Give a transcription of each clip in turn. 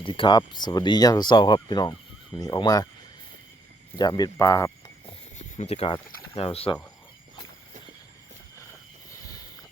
วัสดีครับ สวัสดียามเช้าๆครับพี่น้องนี่ออกมายามเบ็ดปลาครับบรรยากาศยามเช้า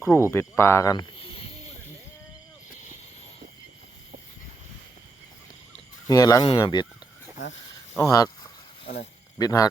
ครูเบ็ดปลากันนี่ไงหลังอะเบ็ดฮะเอาหักอะไรเบ็ดหัก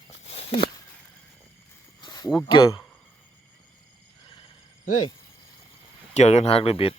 อู้เกี่ยวเฮ้ยเกี่ยวจนหักเลยเบ็ด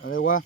อะไรวะ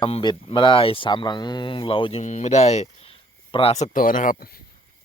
ทำเบ็ดมาได้สามหลังเรายังไม่ได้ปลาสักตัวนะครับ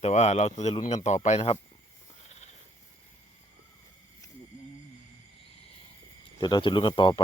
แต่ว่าเราจะลุ้นกันต่อไปนะครับ เดี๋ยวเราจะลุ้นกันต่อไป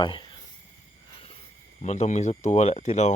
มันต้องมีสักตัวแหละที่เรา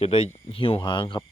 จะได้หิ้วหางครับ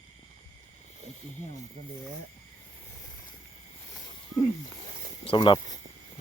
สำหรับ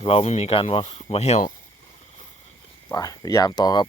เราไม่มีการว่าว่าเหี่ยวไปพยายามต่อครับ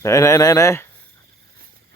ไหนไหนไหนไหน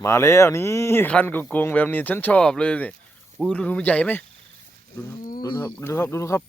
มาแล้วนี่คันโกงๆแบบนี้ฉันชอบเลยนี่อุ้ยดูดูมันใหญ่ไหมดูนะครับดูนะครับดูนะครับ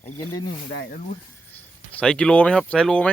ไอ้เย็นได้นี่ได้แล้วรู้ใส่กิโลไหมครับใส่โลไหม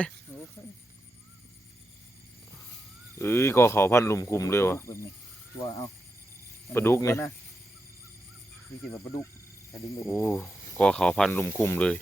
เอ้ยก็เขาพันลุ่มคุมเลยวะแบบนี้ว่าเอาปลาดุกนี่นี่คิดว่าปลาดุกปลาดุกเลยโอ้ก็เขาพันลุ่มคุมเลย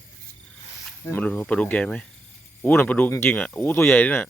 มาดูว่าปลาดุกใหญ่ไหมอู้นั่นปลาดุกจริงๆอะอู้ตัวใหญ่ด้วยน่ะ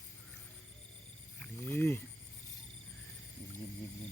นี่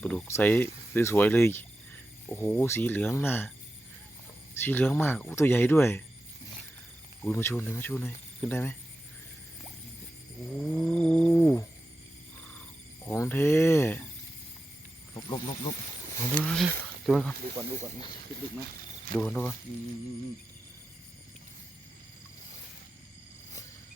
ปลาดุกไซส์สวยๆเลย โอ้โห สีเหลืองน่ะสีเหลืองมากโอ้ตัวใหญ่ด้วยอุ้ยมาชนเลยมาชนเลยขึ้นได้ไหมโอ้ของเท่ลบลบลบลบเอาดูดูดูดูมันก่อนดูก่อนดูก่อนคิดดุกนะดูมันดูก่อนนี่นี่นี่นี่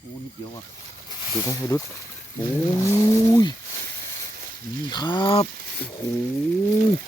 โอ้นิดเดียวอะดูไหมให้ดูโอ้ย นี่ครับโอ้โห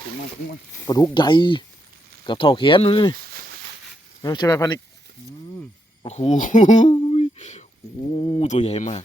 ถึงมาถึงมาปลาดุกใหญ่กับเท่าแขนเลยนี่ใช่ไหมพันิกอืมโอ้โหโอ้โหตัวใหญ่มาก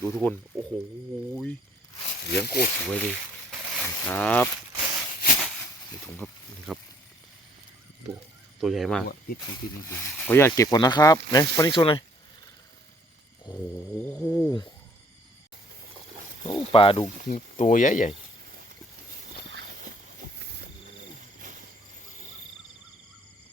ดูทุกคน โอ้โหเลี้ยงโคตรสวยเลยนะครับนี่ถุงครับนี่ครับ ตัวตัวใหญ่มากติดติดติดติดขออนุญาตเก็บก่อนนะครับเนี่ยฟันนิกโซนเลยโอ้โหโอ้ ปลาดูตัวใหญ่ใหญ่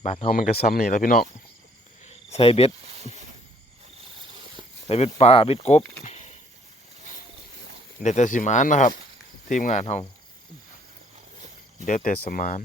บาดเฮามันกระซ้ำนี่แล้วพี่น้องใส่เบ็ดใส่เบ็ดปลาเบ็ดกบเดี๋ยวแต่สิมานนะครับ ทีมงานเฮาเดี๋ยวแต่สมาน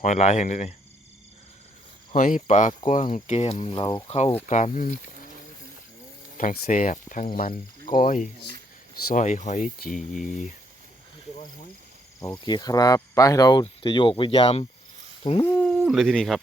หอยลายแห่งด้วยนี่ หอยปากกว้างแก้มเราเข้ากัน ทั้งแสบทั้งมันก้อยซอยหอยจี โอเคครับ ไปเราจะโยกไปยามตรงนู้นเลยที่นี่ครับ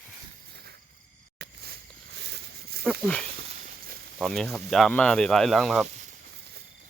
ตอนนี้ครับยามมาได้หลายหลังแล้วครับ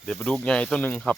เดี๋ยวไปดูใหญ่ตัวหนึ่งครับ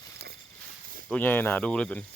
ตัวใหญ่หนาดูเลยตัวนี้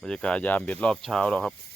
บรรยากาศยามเบ็ดรอบเช้าแล้วครับ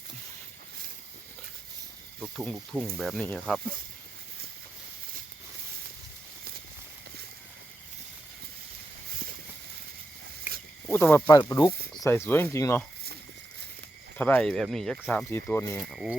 ลูกทุ่งลูกทุ่งแบบนี้ครับ อู้แต่ว่าปลาปลาดุกใส่สวยจริงๆเนาะถ้าได้แบบนี้ยักสามสี่ตัวนี้อู้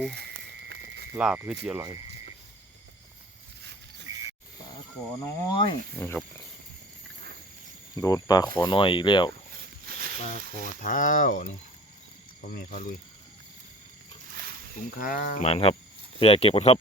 ลาบคือจีอร่อยปลาขอน้อยนี่ครับ โดนปลาขอน้อยอีกแล้ว ปลาขอเท้านี่พ่อแม่พาลุยถุงข้าวหมานครับ พี่ใหญ่เก็บก่อนครับ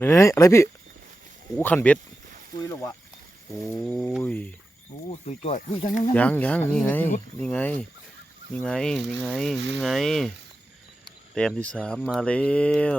นี่ๆอะไรพี่อู้คันเบ็ดคุยหรอวะโอ้ยโอ้ตุยจ่อยอุ้ยยังยังยังยังอันี่ไงพิรุธนี่ไงนี่ไงนี่ไงนี่ไงเต็มที่สามมาแล้ว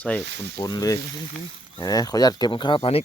ใส่ปนๆเลยถุงถุงไหนๆขออนุญาตเก็บมันครับพานิก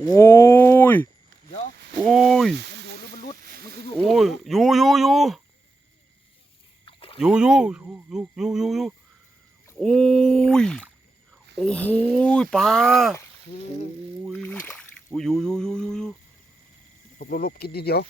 โอ้ยเดี๋ยวโอ้ยมันอยู่หรือมันรุดมันก็อยู่โอ้ยอยู่อยู่อยู่อยู่อยู่อยู่อยู่อยู่อยู่ โอ้ย โอ้โหปลาเฮ้โอ้ยอยู่อยู่อยู่อยู่อยู่หลบหลบหลบกินดีเดียว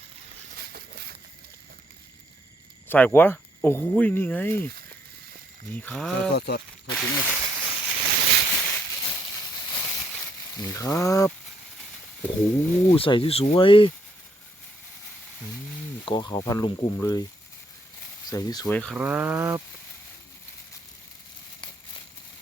ใส่กว่าโอ้ยนี่ไง นี่ครัสบดสดสดถึงเลยนี่ครับโอ้โหใส่ที่สวยอืมก็เขาพันลุมกลุ่มเลย ใส่ที่สวยครับ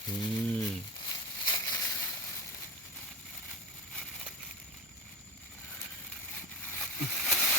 นี่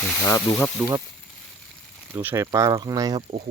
นี่ครับดูครับดูครับ ดูชายปลาเราข้างในครับ โอ้โห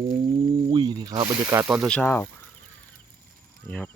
นี่ครับบรรยากาศตอนเช้านี่ครับ